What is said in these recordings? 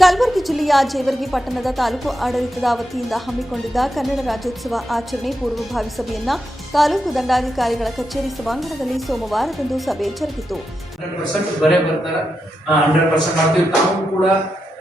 ಕಲಬುರಗಿ ಜಿಲ್ಲೆಯ ಜೇವರ್ಗಿ ಪಟ್ಟಣದ ತಾಲೂಕು ಆಡಳಿತದ ವತಿಯಿಂದ ಹಮ್ಮಿಕೊಂಡಿದ್ದ ಕನ್ನಡ ರಾಜ್ಯೋತ್ಸವ ಆಚರಣೆ ಪೂರ್ವಭಾವಿ ಸಭೆಯನ್ನ ತಾಲೂಕು ದಂಡಾಧಿಕಾರಿಗಳ ಕಚೇರಿ ಸಭಾಂಗಣದಲ್ಲಿ ಸೋಮವಾರದಂದು ಸಭೆ ಜರುಗಿತು.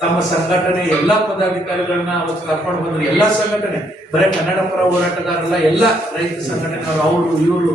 ತಮ್ಮ ಸಂಘಟನೆ ಎಲ್ಲ ಪದಾಧಿಕಾರಿಗಳನ್ನ ಅವತ್ತು ಕರ್ಕೊಂಡು ಬಂದ್ರು. ಎಲ್ಲ ಸಂಘಟನೆ, ಬರೀ ಕನ್ನಡ ಪರ ಹೋರಾಟಗಾರಲ್ಲ ಎಲ್ಲ ರೈತ ಸಂಘಟನೆಗಳು ಅವರು, ಇವರು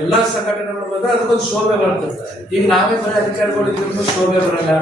ಎಲ್ಲ ಸಂಘಟನೆಗಳು ಬಂದ್ರೆ ಅದಕ್ಕೊಂದು ಶೋಭೆ ಬರ್ತದೆ. ಈಗ ನಾವೇ ಬರೀ ಅಧಿಕಾರಿಗಳು ಶೋಭೆ ಬರಲ್ಲ.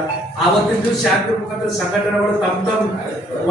ಆವತ್ತಿನ ದಿವಸ ಶಾಂತಿ ಮುಖಾಂತರ ಸಂಘಟನೆಗಳು ತಮ್ಮ ತಮ್ಮ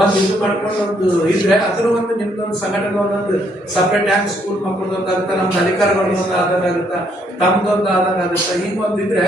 ಒಂದು ಇದು ಮಾಡ್ಕೊಂಡು ಒಂದು ಇದ್ರೆ ಅದ್ರ ಒಂದು ನಿಮ್ದೊಂದು ಸಂಘಟನೆ ಒಂದೊಂದು ಸಪ್ರೇಟ್ ಹ್ಯಾಂಗ್ ಸ್ಕೂಲ್ ಮಕ್ಕಳದೊಂದು ಆಗುತ್ತೆ ನಮ್ದು ಅಧಿಕಾರಿಗಳೊಂದು ಆದಂಗ ಆಗುತ್ತೆ ತಮ್ದೊಂದು ಆದಂಗ ಆಗುತ್ತೆ ಈಗ ಒಂದು ಇದ್ರೆ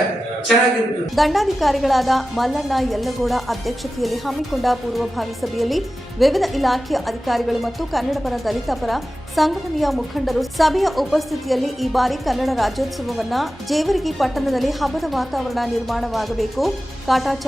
ಚೆನ್ನಾಗಿರ್ತದೆ. ದಂಡಾಧಿಕಾರಿಗಳಾದ ಮಲ್ಲಣ್ಣ ಯಲ್ಲಗೌಡ ಅಧ್ಯಕ್ಷತೆಯಲ್ಲಿ ಹಮ್ಮಿಕೊಂಡ ಪೂರ್ವಭಾವಿ ಸಭೆಯಲ್ಲಿ ವಿವಿಧ ಇಲಾಖೆಯ ಅಧಿಕಾರಿಗಳು ಮತ್ತು ಕನ್ನಡ ಪರ ದಲಿತ ಪರ ಸಂಘಟನೆಯ ಮುಖಂಡರು ಸಭೆಯ ಉಪಸ್ಥಿತಿಯಲ್ಲಿ ಈ ಬಾರಿ ಕನ್ನಡ ರಾಜ್ಯೋತ್ಸವವನ್ನ ಜೇವರಿಗಿ ಪಟ್ಟಣದಲ್ಲಿ ಹಬ್ಬದ ವಾತಾವರಣ ನಿರ್ಮಾಣವಾಗಬೇಕು.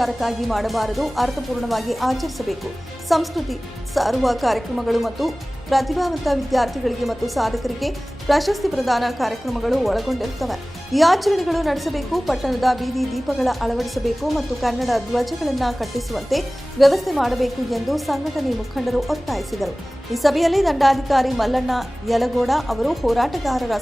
ಕಾಟಾಚಾರಕ್ಕಾಗಿ ಮಾಡಬಾರದು ಅರ್ಥಪೂರ್ಣವಾಗಿ ಆಚರಿಸಬೇಕು. ಸಂಸ್ಕೃತಿ ಸಾರುವ ಕಾರ್ಯಕ್ರಮಗಳು ಮತ್ತು ಪ್ರತಿಭಾವಂತ ವಿದ್ಯಾರ್ಥಿಗಳಿಗೆ ಮತ್ತು ಸಾಧಕರಿಗೆ ಪ್ರಶಸ್ತಿ ಪ್ರದಾನ ಕಾರ್ಯಕ್ರಮಗಳು ಒಳಗೊಂಡಿರುತ್ತವೆ. ಈ ಆಚರಣೆಗಳು ನಡೆಸಬೇಕು, ಪಟ್ಟಣದ ಬೀದಿ ದೀಪಗಳ ಅಳವಡಿಸಬೇಕು ಮತ್ತು ಕನ್ನಡ ಧ್ವಜಗಳನ್ನು ಕಟ್ಟಿಸುವಂತೆ ವ್ಯವಸ್ಥೆ ಮಾಡಬೇಕು ಎಂದು ಸಂಘಟನೆ ಮುಖಂಡರು ಒತ್ತಾಯಿಸಿದರು. ಈ ಸಭೆಯಲ್ಲಿ ದಂಡಾಧಿಕಾರಿ ಮಲ್ಲಣ್ಣ ಯಲಗೋಡ ಅವರು ಹೋರಾಟಗಾರರ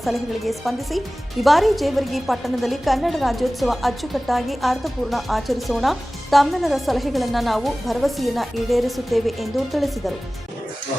ಸಲಹೆಗಳಿಗೆ ಸ್ಪಂದಿಸಿ, ಈ ಬಾರಿ ಜೇವರ್ಗಿ ಪಟ್ಟಣದಲ್ಲಿ ಕನ್ನಡ ರಾಜ್ಯೋತ್ಸವ ಅಚ್ಚುಕಟ್ಟಾಗಿ ಅರ್ಥಪೂರ್ಣ ಆಚರಿಸೋಣ, ತಮ್ಮೆಲ್ಲರ ಸಲಹೆಗಳನ್ನು ನಾವು ಭರವಸೆಯನ್ನು ಈಡೇರಿಸುತ್ತೇವೆ ಎಂದು ತಿಳಿಸಿದರು.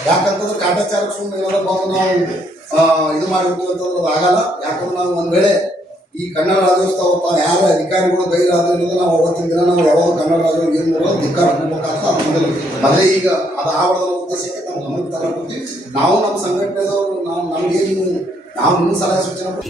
ಯಾಕಂತಂದ್ರೆ ಕಾಟಾಚಾರ ಸುಮ್ಮನೆ ಏನಾದ್ರು ಬಂದು ನಾವು ಇದು ಮಾಡಿಬಿಡ್ತೀವಿ ಅಂತಂದ್ರೆ ಆಗಲ್ಲ. ಯಾಕಂದ್ರೆ ನಾವು ಒಂದ್ ವೇಳೆ ಈ ಕನ್ನಡ ರಾಜ್ಯೋತ್ಸವ ಯಾರ ಅಧಿಕಾರಿಗಳು ಗೈರಾದ್ರು ಅನ್ನೋದು ನಾವು ಅವತ್ತಿನ ದಿನ ನಾವು ಯಾವಾಗ ಕನ್ನಡ ರಾಜ್ಯ ಏನು ಮಾಡೋದು ಧಿಕ್ಕಾರ ಹಾಕ್ಬೇಕಾಗ್ತದೆ ಅದು ಈಗ ಅದು ಆವರಣದ ಉದ್ದೇಶಕ್ಕೆ ನಾವು ಗಮನಕ್ಕೆ ತಗೊಂಡ್ಬಿಡ್ತೀವಿ ನಾವು ನಮ್ಮ ಸಂಘಟನೆದವರು, ನಾವು ನಮ್ಗೇನು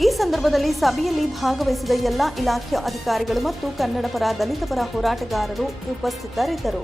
ಈ ಸಂದರ್ಭದಲ್ಲಿ ಸಭೆಯಲ್ಲಿ ಭಾಗವಹಿಸಿದ ಎಲ್ಲ ಇಲಾಖೆಯ ಅಧಿಕಾರಿಗಳು ಮತ್ತು ಕನ್ನಡ ಪರ, ದಲಿತ ಪರ ಹೋರಾಟಗಾರರು ಉಪಸ್ಥಿತರಿದ್ದರು.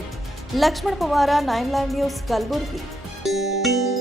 Lakshmana Pawar, nine line news, Kalaburagi. Música